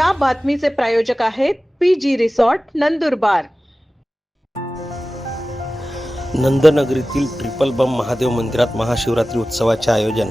या बातमीचे प्रायोजक आहेत पी जी रिसॉर्ट नंदुरबार. नंदनगरीतील ट्रिपल बम महादेव मंदिरात महाशिवरात्री उत्सवाचे आयोजन.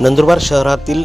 नंदुरबार शहरातील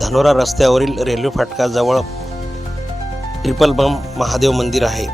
धनोरा रस्त्यावरील रेल्वे फाटकाजवळ ट्रिपल बम महादेव मंदिर आहे.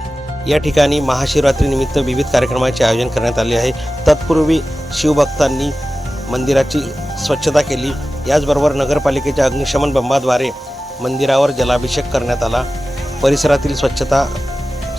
या ठिकाणी महाशिवरात्रीनिमित्त विविध कार्यक्रमाचे आयोजन करण्यात आले आहे. तत्पूर्वी शिवभक्तांनी मंदिराची स्वच्छता केली. याचबरोबर नगरपालिकेच्या अग्निशमन बंबाद्वारे मंदिरावर जलाभिषेक करण्यात आला. परिसरातील स्वच्छता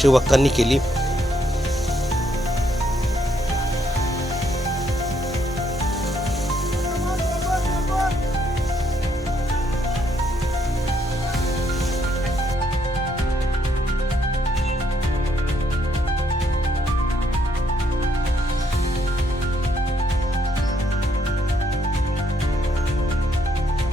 शिवभक्तांनी केली.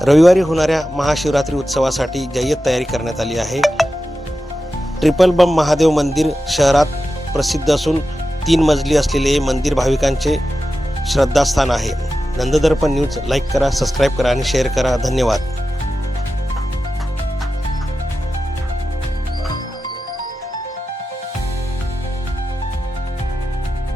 रविवारी होणाऱ्या महाशिवरात्री उत्सवासाठी जय्यत तयारी करण्यात आली आहे. ट्रिपल बम महादेव मंदिर शहरात प्रसिद्ध असून तीन मजली असलेले हे मंदिर भाविकांचे श्रद्धास्थान आहे. नंददर्पण न्यूज लाईक करा सबस्क्राईब करा आणि शेअर करा. धन्यवाद.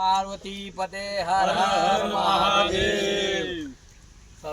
पार्वती पते हर हर महादेव।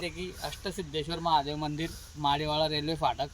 की अष्टसिद्धेश्वर महादेव मंदिर माडेवाडा रेल्वे फाटक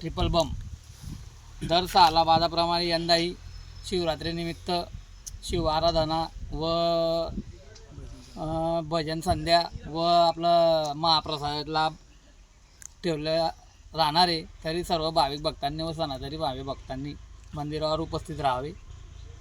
ट्रिपल बम. दर साला बादाप्रमाणे यंदाही शिवरात्रीनिमित्त शिव आराधना व भजन संध्या व आपलं महाप्रसाद लाभ ठेवले राहणारे तरी सर्व भाविक भक्तांनी व सनातनी भाविक भक्तांनी मंदिरावर उपस्थित राहावे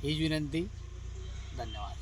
हीच विनंती. धन्यवाद.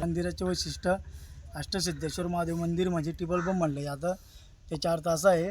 मंदिराचे वैशिष्ट्य अष्टसिद्धेश्वर महादेव मंदिर म्हणजे टिबल बम म्हणलं जातं. त्याचा अर्थ असा आहे.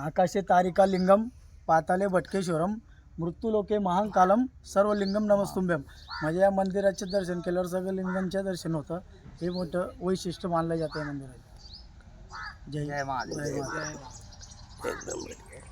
आकाशे तारिका लिंगम पाताले भटकेश्वरम मृत्यूलोके महाकालम सर्व लिंगम नमस्तुंभ्यम. म्हणजे या मंदिराचे दर्शन केल्यावर सगळं लिंगांचे दर्शन होतं. हे मोठं वैशिष्ट्य मानलं जातं या मंदिराचं. जय जय महादेव.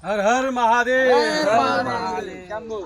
हर हर महादेव. शंभू.